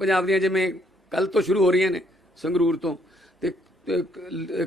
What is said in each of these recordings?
ਪੰਜਾਬ ਦੀਆਂ ਜਿਵੇਂ ਕੱਲ ਤੋਂ ਸ਼ੁਰੂ ਹੋ ਰਹੀਆਂ ਨੇ ਸੰਗਰੂਰ ਤੋਂ ਤੇ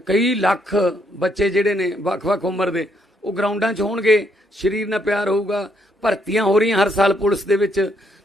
ਕਈ ਲੱਖ ਬੱਚੇ ਜਿਹੜੇ ਨੇ ਵੱਖ-ਵੱਖ ਉਮਰ ਦੇ, ਉਹ ਗਰਾਊਂਡਾਂ 'ਚ ਹੋਣਗੇ, ਸਰੀਰ ਨਾਲ ਪਿਆਰ ਹੋਊਗਾ, ਭਰਤੀਆਂ ਹੋ ਰਹੀਆਂ ਹਰ ਸਾਲ ਪੁਲਿਸ ਦੇ ਵਿੱਚ,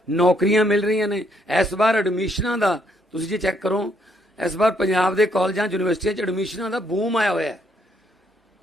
ਨੌਕਰੀਆਂ ਮਿਲ ਰਹੀਆਂ ਨੇ, ਇਸ ਵਾਰ ਐਡਮਿਸ਼ਨਾਂ ਦਾ, ਤੁਸੀਂ ਜੇ ਚੈੱਕ ਕਰੋ, ਇਸ ਵਾਰ ਪੰਜਾਬ ਦੇ ਕਾਲਜਾਂ ਯੂਨੀਵਰਸਿਟੀਆਂ 'ਚ ਐਡਮਿਸ਼ਨਾਂ ਦਾ ਬੂਮ ਆਇਆ ਹੋਇਆ ਹੈ।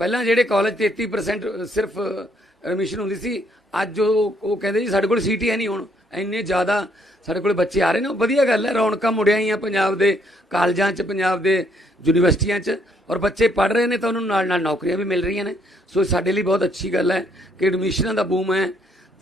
ਪਹਿਲਾਂ ਜਿਹੜੇ ਕਾਲਜ 33% ਸਿਰਫ ਐਡਮਿਸ਼ਨ ਹੁੰਦੀ ਸੀ, ਅੱਜ ਉਹ ਉਹ ਕਹਿੰਦੇ ਜੀ ਸਾਡੇ ਕੋਲ ਸੀਟ ਹੈ ਨਹੀਂ ਹੁਣ। ਇੰਨੇ ਜ਼ਿਆਦਾ ਸਾਡੇ ਕੋਲ ਬੱਚੇ ਆ ਰਹੇ ਨੇ, ਉਹ ਵਧੀਆ ਗੱਲ ਹੈ, ਰੌਣਕਾਂ ਮੁੜਿਆ ਹੀ ਆ ਪੰਜਾਬ ਦੇ ਕਾਲਜਾਂ 'ਚ, ਪੰਜਾਬ ਦੇ ਯੂਨੀਵਰਸਿਟੀਆਂ 'ਚ, ਔਰ ਬੱਚੇ ਪੜ ਰਹੇ ਨੇ ਤਾਂ ਉਹਨਾਂ ਨੂੰ ਨਾਲ ਨਾਲ ਨੌਕਰੀਆਂ ਵੀ ਮਿਲ ਰਹੀਆਂ ਨੇ। ਸੋ ਸਾਡੇ ਲਈ ਬਹੁਤ ਅੱਛੀ ਗੱਲ ਹੈ ਕਿ ਐਡਮਿਸ਼ਨਾਂ ਦਾ ਬੂਮ ਹੈ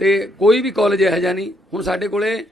ਤੇ ਕੋਈ ਵੀ ਕਾਲਜ ਇਹੋ ਜਿਹਾ ਨਹੀਂ। ਹੁਣ ਸਾਡੇ ਕੋਲੇ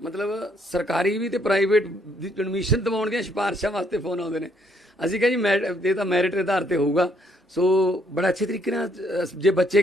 ਮਤਲਬ ਸਰਕਾਰੀ ਵੀ ਤੇ ਪ੍ਰਾਈਵੇਟ ਦੀ ਐਡਮਿਸ਼ਨ ਦਿਵਾਉਣ ਦੀਆਂ ਸਿਫਾਰਸ਼ਾਂ ਵਾਸਤੇ ਫੋਨ ਆਉਂਦੇ ਨੇ। ਅਸੀਂ ਕਹਿੰਦੇ ਜੀ ਮੈਰਿਟ ਇਹ ਤਾਂ ਮੈਰਿਟ ਦੇ ਆਧਾਰ ਤੇ ਹੋਊਗਾ। ਸੋ ਬੜਾ ਅੱਛੇ ਤਰੀਕੇ ਨਾਲ ਜੇ ਬੱਚੇ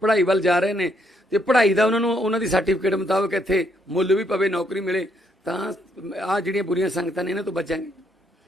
ਪੜ੍ਹਾਈ ਵੱਲ ਜਾ ਰਹੇ ਨੇ, ਤੇ ਪੜ੍ਹਾਈ ਦਾ ਉਹਨਾਂ ਨੂੰ, ਉਹਨਾਂ ਦੀ ਸਰਟੀਫਿਕੇਟ ਮੁਤਾਬਕ ਇੱਥੇ ਮੁੱਲ ਵੀ ਪਵੇ, ਨੌਕਰੀ ਮਿਲੇ, ਤਾਂ ਆ ਜਿਹੜੀਆਂ ਬੁਰੀਆਂ ਸੰਗਤਾਂ ਨੇ, ਇਹਨਾਂ ਤੋਂ ਬਚਾਂਗੇ।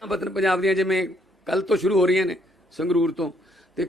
ਵਤਨ ਪੰਜਾਬ ਦੀਆਂ ਜਿਵੇਂ ਕੱਲ ਤੋਂ ਸ਼ੁਰੂ ਹੋ ਰਹੀਆਂ ਨੇ, ਸੰਗਰੂਰ ਤੋਂ, ਤੇ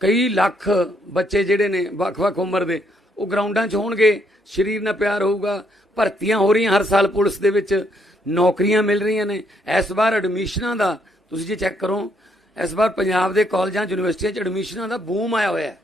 ਕਈ ਲੱਖ ਬੱਚੇ ਜਿਹੜੇ ਨੇ, ਵੱਖ-ਵੱਖ ਉਮਰ ਦੇ ਉਹ ਗਰਾਊਂਡਾਂ 'ਚ ਹੋਣਗੇ, ਸਰੀਰ ਨਾਲ ਪਿਆਰ ਹੋਊਗਾ, ਭਰਤੀਆਂ ਹੋ ਰਹੀਆਂ ਹਰ ਸਾਲ ਪੁਲਿਸ ਦੇ ਵਿੱਚ, ਨੌਕਰੀਆਂ ਮਿਲ ਰਹੀਆਂ ਨੇ। ਇਸ ਵਾਰ ਐਡਮਿਸ਼ਨਾਂ ਦਾ, ਤੁਸੀਂ ਜੇ ਚੈੱਕ ਕਰੋ, ਇਸ ਵਾਰ ਪੰਜਾਬ ਦੇ ਕਾਲਜਾਂ ਯੂਨੀਵਰਸਿਟੀਆਂ 'ਚ ਐਡਮਿਸ਼ਨਾਂ ਦਾ ਬੂਮ ਆਇਆ ਹੋਇਆ ਹੈ।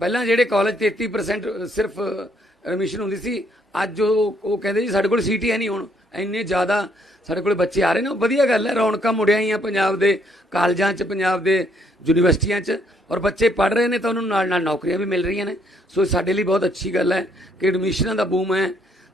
ਪਹਿਲਾਂ ਜਿਹੜੇ ਕਾਲਜ 33% ਸਿਰਫ ਐਡਮਿਸ਼ਨ ਹੁੰਦੀ ਸੀ, ਅੱਜ ਉਹ ਉਹ ਕਹਿੰਦੇ ਜੀ ਸਾਡੇ ਕੋਲ ਸੀਟ ਹੀ ਹੈ ਨਹੀਂ ਹੁਣ। ਇੰਨੇ ਜ਼ਿਆਦਾ ਸਾਡੇ ਕੋਲ ਬੱਚੇ ਆ ਰਹੇ ਨੇ, ਉਹ ਵਧੀਆ ਗੱਲ ਹੈ, ਰੌਣਕਾਂ ਮੁੜਿਆ ਹੀ ਆ ਪੰਜਾਬ ਦੇ ਕਾਲਜਾਂ 'ਚ, ਪੰਜਾਬ ਦੇ ਯੂਨੀਵਰਸਿਟੀਆਂ 'ਚ, ਔਰ ਬੱਚੇ ਪੜ ਰਹੇ ਨੇ ਤਾਂ ਉਹਨਾਂ ਨੂੰ ਨਾਲ ਨਾਲ ਨੌਕਰੀਆਂ ਵੀ ਮਿਲ ਰਹੀਆਂ ਨੇ। ਸੋ ਸਾਡੇ ਲਈ ਬਹੁਤ ਅੱਛੀ ਗੱਲ ਹੈ ਕਿ ਐਡਮਿਸ਼ਨਾਂ ਦਾ ਬੂਮ ਹੈ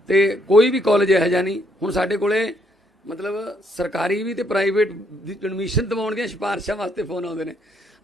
ਤੇ ਕੋਈ ਵੀ ਕਾਲਜ ਇਹੋ ਜਿਹਾ ਨਹੀਂ, ਹੁਣ ਸਾਡੇ ਕੋਲੇ ਮਤਲਬ ਸਰਕਾਰੀ ਵੀ ਤੇ ਪ੍ਰਾਈਵੇਟ ਦੀ ਐਡਮਿਸ਼ਨ ਦਿਵਾਉਣ ਦੀਆਂ ਸਿਫਾਰਸ਼ਾਂ ਵਾਸਤੇ ਫੋਨ ਆਉਂਦੇ ਨੇ।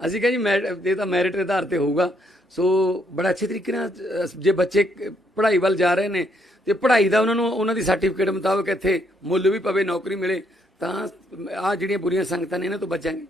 ਅਸੀਂ ਕਹਿੰਦੇ ਜੀ ਮੈਰਿਟ ਇਹ ਤਾਂ ਮੈਰਿਟ ਦੇ ਆਧਾਰ ਤੇ ਹੋਊਗਾ। ਸੋ ਬੜਾ ਅੱਛੇ ਤਰੀਕੇ ਨਾਲ ਜੇ ਬੱਚੇ ਪੜ੍ਹਾਈ ਵੱਲ ਜਾ ਰਹੇ ਨੇ, ਤੇ ਪੜ੍ਹਾਈ ਦਾ ਉਹਨਾਂ ਨੂੰ, ਉਹਨਾਂ ਦੀ ਸਰਟੀਫਿਕੇਟ ਮੁਤਾਬਕ ਇੱਥੇ ਮੁੱਲ ਵੀ ਪਵੇ, ਨੌਕਰੀ ਮਿਲੇ, ਤਾਂ ਆ ਜਿਹੜੀਆਂ ਬੁਰੀਆਂ ਸੰਗਤਾਂ ਨੇ, ਇਹਨਾਂ ਤੋਂ ਬਚਾਂਗੇ।